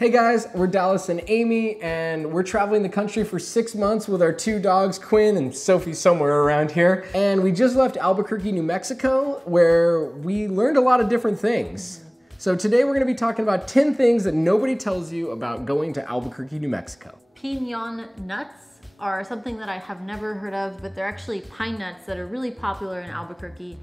Hey guys, we're Dallas and Amy, and we're traveling the country for six months with our two dogs, Quinn and Sophie, somewhere around here. And we just left Albuquerque, New Mexico, where we learned a lot of different things. So today we're gonna be talking about 10 things that nobody tells you about going to Albuquerque, New Mexico. Pinon nuts are something that I have never heard of, but they're actually pine nuts that are really popular in Albuquerque.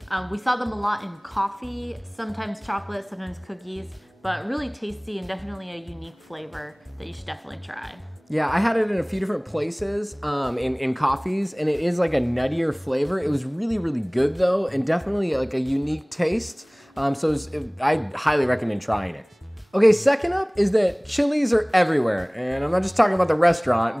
Um, we saw them a lot in coffee, sometimes chocolate, sometimes cookies but really tasty and definitely a unique flavor that you should definitely try. Yeah, I had it in a few different places um, in, in coffees, and it is like a nuttier flavor. It was really, really good though, and definitely like a unique taste. Um, so was, it, I highly recommend trying it. Okay, second up is that Chili's are everywhere. And I'm not just talking about the restaurant,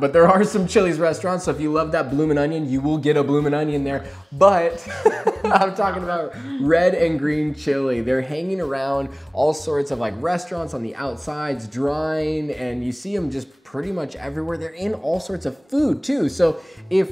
but there are some Chili's restaurants. So if you love that bloomin' onion, you will get a bloomin' onion there. But I'm talking about red and green chili. They're hanging around all sorts of like restaurants on the outsides, drying, and you see them just pretty much everywhere. They're in all sorts of food too. So if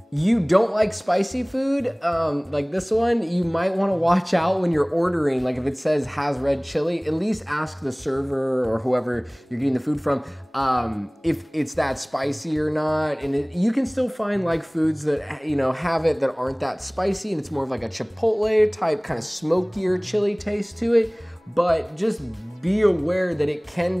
you don't like spicy food, um, like this one, you might want to watch out when you're ordering. Like if it says has red chili, at least ask the server or whoever you're getting the food from um, if it's that spicy or not. And it, you can still find like foods that you know have it that aren't that spicy, and it's more of like a chipotle type kind of smokier chili taste to it but just be aware that it can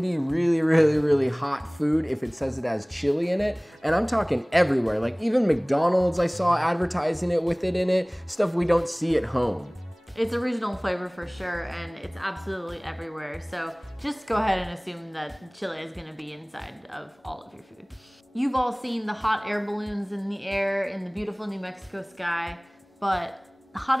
be really, really, really hot food if it says it has chili in it. And I'm talking everywhere, like even McDonald's, I saw advertising it with it in it, stuff we don't see at home. It's a regional flavor for sure, and it's absolutely everywhere. So just go ahead and assume that chili is gonna be inside of all of your food. You've all seen the hot air balloons in the air in the beautiful New Mexico sky, but hot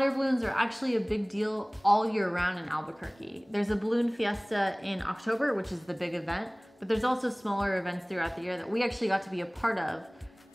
air balloons are actually a big deal all year round in Albuquerque. There's a balloon fiesta in October, which is the big event, but there's also smaller events throughout the year that we actually got to be a part of.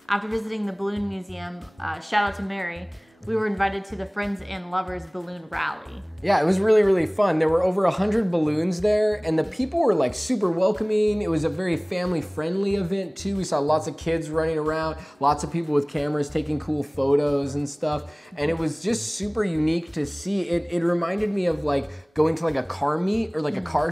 After visiting the Balloon Museum, uh, shout out to Mary, we were invited to the Friends and Lovers Balloon Rally. Yeah, it was really, really fun. There were over 100 balloons there, and the people were like super welcoming. It was a very family friendly event too. We saw lots of kids running around, lots of people with cameras taking cool photos and stuff, and it was just super unique to see. It, it reminded me of like going to like a car meet or like a car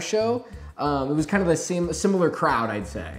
show. Um, it was kind of the same, similar crowd, I'd say.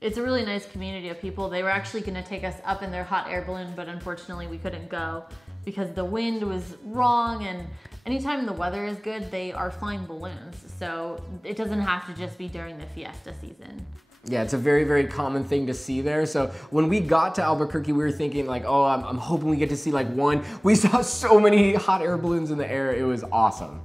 It's a really nice community of people. They were actually going to take us up in their hot air balloon, but unfortunately we couldn't go because the wind was wrong and anytime the weather is good, they are flying balloons. So it doesn't have to just be during the fiesta season. Yeah, it's a very, very common thing to see there. So when we got to Albuquerque, we were thinking like, oh, I'm, I'm hoping we get to see like one. We saw so many hot air balloons in the air. It was awesome.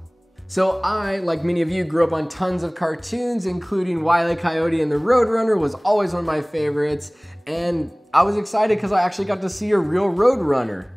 So I, like many of you, grew up on tons of cartoons, including Wile E. Coyote and the Roadrunner was always one of my favorites. And I was excited because I actually got to see a real Roadrunner.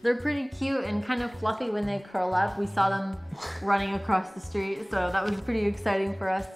They're pretty cute and kind of fluffy when they curl up. We saw them running across the street, so that was pretty exciting for us.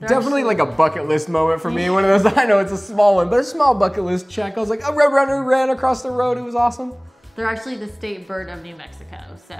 They're Definitely actually... like a bucket list moment for me. One of those, I know it's a small one, but a small bucket list check. I was like, a red Roadrunner ran across the road. It was awesome. They're actually the state bird of New Mexico, so.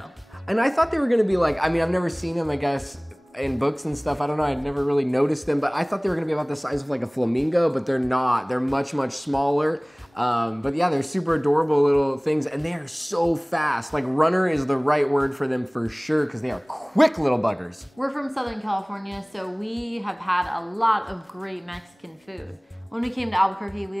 And I thought they were gonna be like, I mean, I've never seen them, I guess, in books and stuff. I don't know, I'd never really noticed them, but I thought they were gonna be about the size of like a flamingo, but they're not. They're much, much smaller. Um, but yeah, they're super adorable little things and they are so fast. Like runner is the right word for them for sure because they are quick little buggers. We're from Southern California, so we have had a lot of great Mexican food. When we came to Albuquerque, we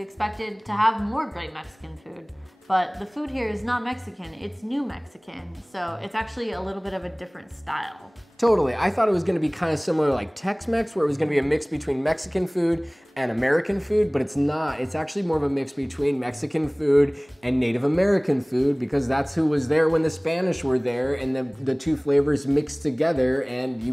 expected to have more great Mexican food. But the food here is not Mexican, it's New Mexican. So it's actually a little bit of a different style. Totally. I thought it was gonna be kind of similar like Tex-Mex, where it was gonna be a mix between Mexican food and American food, but it's not. It's actually more of a mix between Mexican food and Native American food because that's who was there when the Spanish were there and the, the two flavors mixed together and you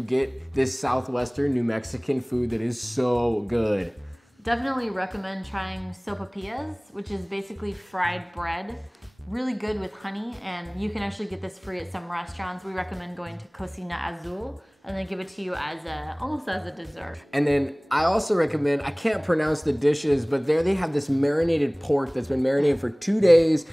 get this Southwestern New Mexican food that is so good. Definitely recommend trying sopapillas, which is basically fried bread really good with honey and you can actually get this free at some restaurants. We recommend going to Cocina Azul and they give it to you as a almost as a dessert. And then I also recommend I can't pronounce the dishes, but there they have this marinated pork that's been marinated for two days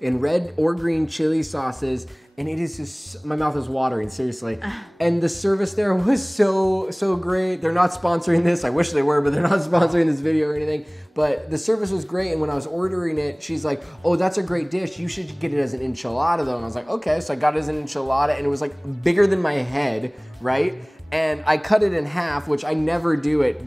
in red or green chili sauces. And it is just my mouth is watering seriously. Ah. and the service there was so so great. They're not sponsoring this. I wish they were, but they're not sponsoring this video or anything. But the service was great, and when I was ordering it, she's like, "Oh, that's a great dish. You should get it as an enchilada, though." And I was like, "Okay." So I got it as an enchilada, and it was like bigger than my head, right? And I cut it in half, which I never do at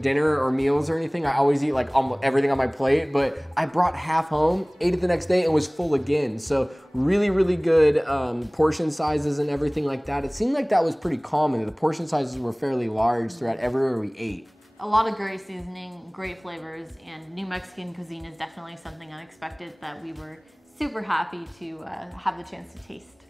dinner or meals or anything. I always eat like almost everything on my plate, but I brought half home, ate it the next day, and was full again. So really, really good um, portion sizes and everything like that. It seemed like that was pretty common. The portion sizes were fairly large throughout everywhere we ate. A lot of great seasoning, great flavors, and New Mexican cuisine is definitely something unexpected that we were super happy to uh, have the chance to taste.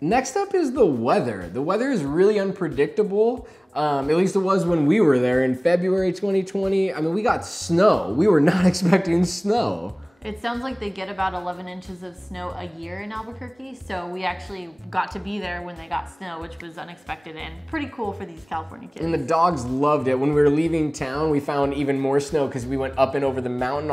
Next up is the weather. The weather is really unpredictable. Um, at least it was when we were there in February 2020. I mean, we got snow. We were not expecting snow. It sounds like they get about 11 inches of snow a year in Albuquerque, so we actually got to be there when they got snow, which was unexpected and pretty cool for these California kids. And the dogs loved it. When we were leaving town, we found even more snow because we went up and over the mountain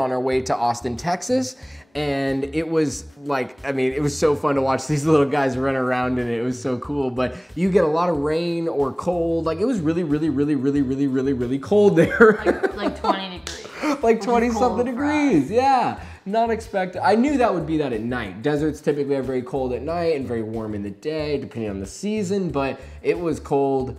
on our way to Austin, Texas. And it was like, I mean, it was so fun to watch these little guys run around in it. It was so cool. But you get a lot of rain or cold. Like it was really, really, really, really, really, really, really cold there. like, like 20 degrees. like 20 something degrees. Yeah. Not expected. I knew that would be that at night. Deserts typically are very cold at night and very warm in the day, depending on the season, but it was cold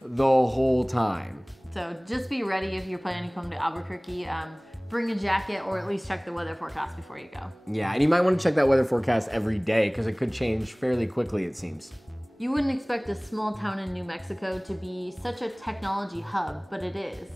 the whole time. So just be ready if you're planning to come to Albuquerque. Um, bring a jacket or at least check the weather forecast before you go. Yeah, and you might want to check that weather forecast every day because it could change fairly quickly, it seems. You wouldn't expect a small town in New Mexico to be such a technology hub, but it is.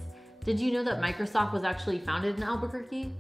Did you know that Microsoft was actually founded in Albuquerque?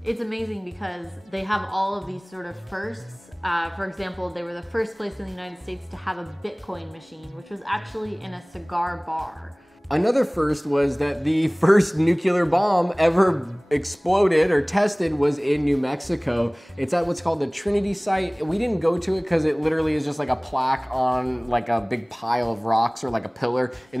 It's amazing because they have all of these sort of firsts. Uh, for example, they were the first place in the United States to have a Bitcoin machine, which was actually in a cigar bar. Another first was that the first nuclear bomb ever exploded or tested was in New Mexico. It's at what's called the Trinity site. We didn't go to it because it literally is just like a plaque on like a big pile of rocks or like a pillar in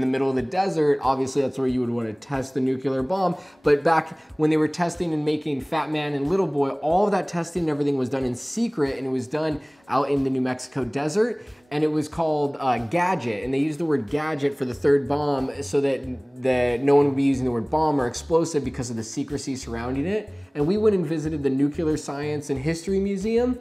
the middle of the desert. Obviously, that's where you would want to test the nuclear bomb. But back when they were testing and making Fat Man and Little Boy, all of that testing and everything was done in secret and it was done out in the New Mexico desert and it was called uh, Gadget, and they used the word gadget for the third bomb so that that no one would be using the word bomb or explosive because of the secrecy surrounding it. And we went and visited the Nuclear Science and History Museum.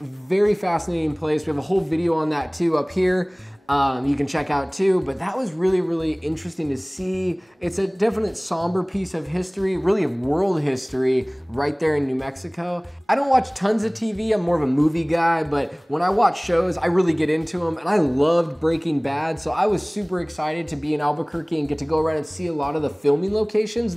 Very fascinating place. We have a whole video on that too up here um, you can check out too. But that was really, really interesting to see. It's a definite somber piece of history, really of world history, right there in New Mexico. I don't watch tons of TV, I'm more of a movie guy, but when I watch shows, I really get into them. And I loved Breaking Bad, so I was super excited to be in Albuquerque and get to go around and see a lot of the filming locations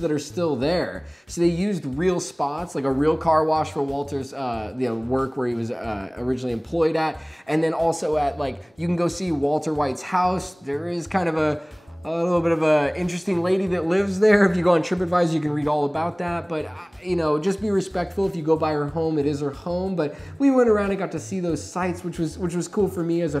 that are still there. So they used real spots, like a real car wash for Walter's uh, you know, work where he was uh, originally employed at, and then also at like, you can go see Walter White's house. There is kind of a, a little bit of a interesting lady that lives there. If you go on TripAdvisor, you can read all about that. But, uh, you know, just be respectful if you go by her home. It is her home. But we went around and got to see those sites, which was which was cool for me as a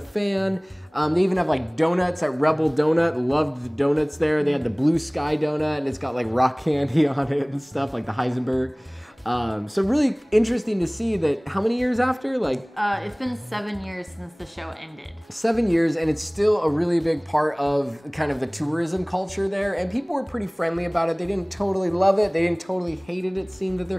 fan. Um, they even have like donuts at Rebel Donut. Loved the donuts there. They had the Blue Sky donut, and it's got like rock candy on it and stuff, like the Heisenberg. Um, so really interesting to see that how many years after? Like uh, it's been seven years since the show ended. Seven years, and it's still a really big part of kind of the tourism culture there. And people were pretty friendly about it. They didn't totally love it. They didn't totally hate it. It seemed that they're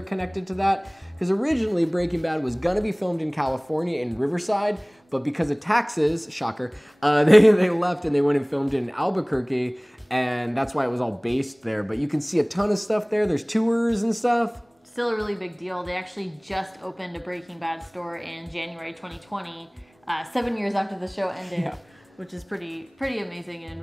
connected to that because originally Breaking Bad was gonna be filmed in California in Riverside, but because of taxes, shocker, uh, they they left and they went and filmed in Albuquerque. And that's why it was all based there. But you can see a ton of stuff there. There's tours and stuff still a really big deal. They actually just opened a Breaking Bad store in January 2020, uh, seven years after the show ended. Yeah. Which is pretty pretty amazing and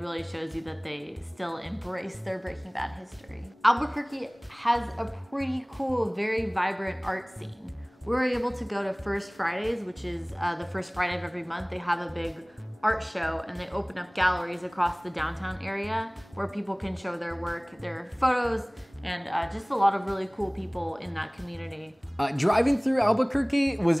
really shows you that they still embrace their Breaking Bad history. Albuquerque has a pretty cool, very vibrant art scene. We were able to go to First Fridays, which is uh, the first Friday of every month. They have a big art show and they open up galleries across the downtown area where people can show their work, their photos, and uh, just a lot of really cool people in that community. Uh, driving through Albuquerque was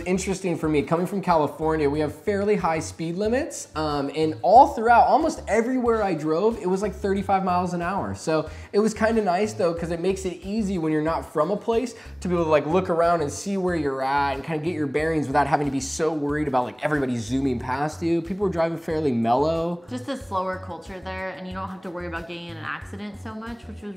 interesting for me. Coming from California, we have fairly high speed limits, um, and all throughout, almost everywhere I drove, it was like 35 miles an hour. So it was kind of nice though, because it makes it easy when you're not from a place to be able to like look around and see where you're at and kind of get your bearings without having to be so worried about like everybody zooming past you. People were driving fairly mellow. Just a slower culture there, and you don't have to worry about getting in an accident so much, which was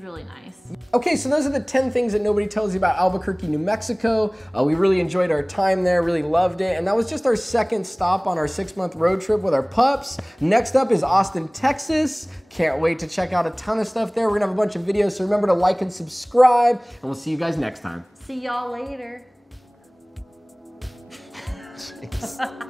really nice. Okay so those are the 10 things that nobody tells you about Albuquerque, New Mexico. Uh, we really enjoyed our time there, really loved it. And that was just our second stop on our six month road trip with our pups. Next up is Austin, Texas. Can't wait to check out a ton of stuff there. We're gonna have a bunch of videos, so remember to like and subscribe, and we'll see you guys next time. See y'all later.